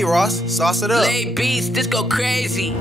Hey, Ross, sauce it up. Lay beats, this go crazy.